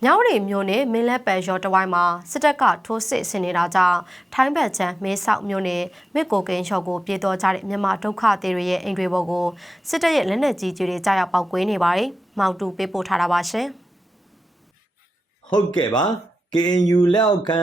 ။မြောက်ရီမြို့နယ်မင်းလက်ပံရော်တဝိုင်းမှာစစ်တပ်ကထိုးစစ်ဆင်နေတာကြောင့်ထိုင်းဘက်ချမ်းမဲဆောက်မြို့နယ်မြစ်ကိုကင်းချော်ကိုပြေးတော်ကြတဲ့မြန်မာဒုက္ခသည်တွေရဲ့အိမ်တွေပေါ်ကိုစစ်တပ်ရဲ့လက်နက်ကြီးကြီးတွေကြားရောက်ပောက်ကွေးနေပါတယ်။မောင်တူပေးပို့ထားတာပါရှင်။ဟုတ်ကဲ့ပါ KNU လက်အောက်ခံ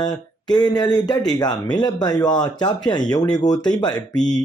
KNL တပ်တွေကမင်းလက်ပံရွာကြားဖြန့်ရုံတွေကိုသိမ့်ပိုက်ပြီး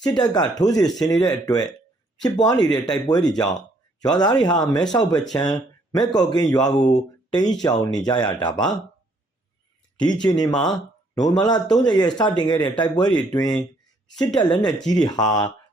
စစ်တပ်ကထိုးစစ်ဆင်နေတဲ့အတွက်ဖြစ်ပွားနေတဲ့တိုက်ပွဲတွေကြောင့်ရွာသားတွေဟာမဲဆောက်ဘက်ချမ်းမက်ကော်ကင်းရွာကို တိမ်းရှောင်နေကြရတာပါဒီအချိန်မှာနိုဝင်ဘာလ30ရက်စတင်ခဲ့တဲ့တိုက်ပွဲတွေအတွင်းစစ်တပ်လက်နက်ကြီးတွေဟာ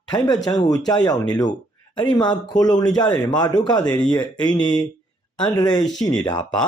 ထိုင်းဘက်ချမ်းကိုကြားရောက်နေလို့အဲ့ဒီမှာခိုလုံနေကြတဲ့မြန်မာဒုက္ခသည်တွေရဲ့အိမ်တွေအန္တရာယ်ရှိနေတာပါ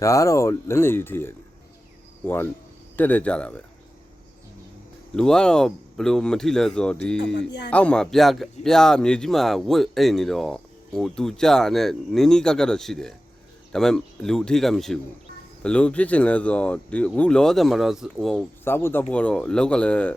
ဒါကတော့လက်နေကြီးထိရတယ်ဟိုကတက်တက်ကြတာပဲလူကတော့ဘယ်လိုမထိလဲဆိုတော့ဒီအောက်မှာပြားပြားမြေကြီးမှာဝစ်အိတ်နေတော့ဟိုသူကြနဲ့နင်းနီးကက်ကက်တော့ရှိတယ် ဒါပေမဲ့လူအထိကမရှိဘူးဘယ်လိုဖြစ်ချင်လဲဆိုတော့ဒီအခုလောဆယ်မှာတော့ဟိုစားဖို့တောက်ဖို့ကတော့အလောက်ကလည်း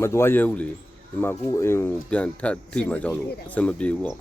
မသွားရဲဘူးလေဒီမှာကိုယ်အိမ်ကိုပြန်ထပ်ထိမှကြောက်လို့အဆင်မပြေဘူးပေါ့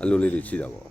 အဲ့လိုလေးတွေရှိတာပေါ့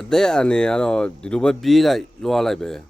အသက်အန္တရာယ်ကတော့ဒီလိုပဲပြေးလိုက်လွှားလိုက်ပဲတဲ့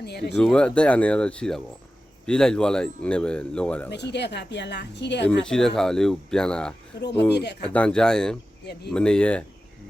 အနေရဒီတော့လိုပဲအသက်အန္တရာယ်ကတော့ရှိတာပေါ့ပြေးလိုက်လွှားလိုက်နေပဲလောက်ရတာမပဲချိတဲ့အခါပြန်လာချိတဲ့အခါအေးမရှိတဲ့ခါလေးကိုပြန်လာသူတို့မပြည့်တဲ့အခါအတန်ကြားရင်ပြန်ပြေးမနေရဲ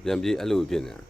ပြန်ပြေးအဲ့လိုဖြစ်နေတာ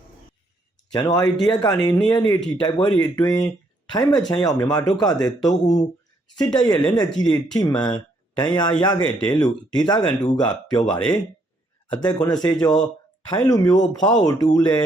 ဇန်နဝါရီ၁ရက်ကနေ2ရက်နေ့အထိတိုက်ပွဲတွေအတွင်းထိုင်းမက်ချမ်းရောက်မြန်မာဒုက္ခသည်3ဦးစစ်တပ်ရဲ့လက်နက်ကြီးတွေထိမှန်ဒဏ်ရာရခဲ့တယ်လို့ဒေသခံတူကပြောပါတယ်။အသက်80ကျော်ထိုင်းလူမျိုးအဖွားကိုတူလဲ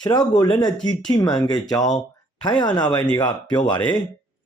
ခြေထောက်ကိုလက်နက်ကြီးထိမှန်ခဲ့ကြောင်းထိုင်းအာဏာပိုင်တွေကပြောပါတယ်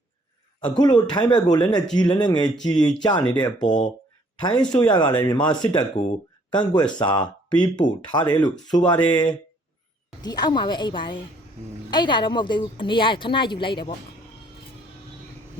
။အခုလိုထိုင်းဘက်ကိုလက်နက်ကြီးလက်နက်ငယ်ကြီးတွေကျနေတဲ့အပေါ်ထိုင်းအစိုးရကလည်းမြန်မာစစ်တပ်ကိုကန့်ကွက်စာပေးပို့ထားတယ်လို့ဆိုပါတယ်။ ဒီအောက်မှာပဲအိတ်ပါတယ်အိတ်တာတော့မဟုတ်သေးဘူးနေရာခဏယူလိုက်တယ်ပေါ့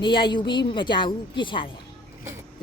နေရာယူပြီးမကြဘူးပြစ်ချတယ်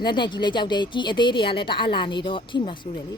လက်နဲ့ကြီးလဲကြောက်တယ်ကြီးအသေးတွေကလည်းတအားလာနေတော့ထိမှဆိုးတယ်လေ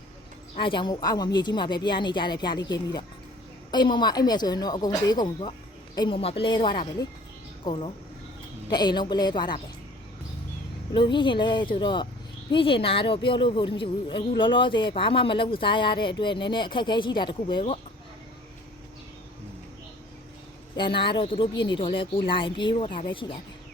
အားကြောင့်မို့အောက်မှာမြေကြီးမှာပဲပြားနေကြတယ်ဖျားလေးခင်းပြီးတော့အိမ်မမအိမ်မဲ့ဆိုရင်တော့အကုန်သေးကုန်ပြီပေါ့အိမ်မမပလဲသွားတာပဲလေအကုန်လုံးတအိမ်လုံးပလဲသွားတာပဲဘလို့ဖြစ်ရှင်လဲဆိုတော့ဖြစ်ရှင်တာကတော့ပြောလို့ဖို့မရှိဘူးအခုလောလောဆယ်ဘာမှမလုပ်ဘူးစားရတဲ့အတွက်နည်းနည်းအခက်အခဲရှိတာတခုပဲပေါ့။ ကျန်တာကတော့သူတို့ပြည့်နေတော့လဲကိုလာရင်ပြေးဖို့ဒါပဲရှိတာပဲ။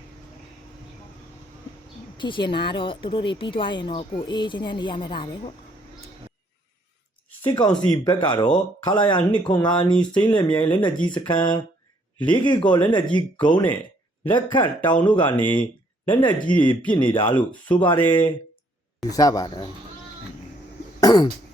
ဖြစ်ရှင်တာကတော့သူတို့တွေပြီးသွားရင်တော့ကိုအေးချင်းချင်းနေရမှာဒါပဲပေါ့စစ်ကောင်စီဘက်ကတော့ခလာယာ205အနီးစိမ့်လက်မြိုင်လက်နက်ကြီးစခန်း၄ကီကောလက်နက်ကြီးဂုံးနဲ့လက်ခတ်တောင်တို့ကနေလက်နက်ကြီးတွေပစ်နေတာလို့ဆိုပါတယ်ယူဆပါတယ်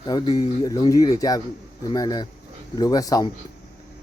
တော့ဒီအလုံးကြီးတွေကြာဒီမဲ့လဲဒီလိုပဲဆောင်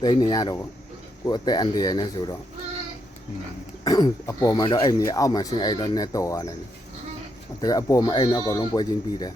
သိနေရတော့ပေါ့ ကိုယ်အသက်အန္တရာယ်နဲ့ဆိုတော့အပေါ်မှာတော့အဲ့မြေအောက်မှာဆင်းအဲ့တော့နဲ့တော်ရတယ်တဲ့အပေါ်မှာအဲ့တော့အကောင်လုံးပွဲချင်းပြီးတယ်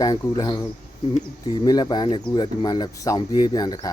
ကန်ကူလာဒီမင်းလက်ပံနဲ့ကူရဒီမှာလဲဆောင်ပြေးပြန်တခါ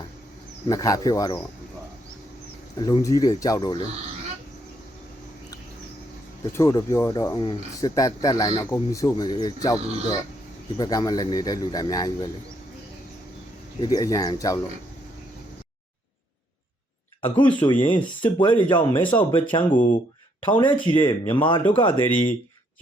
နှစ်ခါဖြစ်သွားတော့အလုံးကြီးတွေကြောက်တော့လေတချို့တော့ပြောတော့အင်းစစ်တပ်တက်လိုက်တော့အကုန်မီးဆို့မယ်ကြောက်ပြီးတော့ဒီဘက်ကမှလည်းနေတဲ့လူတွေအများကြီးပဲလေဒီဒီအရန်ကြောက်လို့ အခုဆိုရင်စစ်ပွဲတွေကြောင့်မဲဆောက်ဘက်ချမ်းကို ထောင်ထဲချီတဲ့မြန်မာဒုက္ခသည်တွေ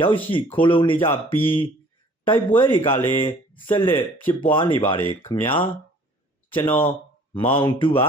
ရောက်ရှိခိုးလုံနေကြပြီးတိုက်ပွဲတွေကလည်းဆက်လက်ဖြစ်ပွားနေပါတယ်ခင်ဗျာကျွန်တော်မောင်တူပါ